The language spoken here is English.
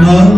If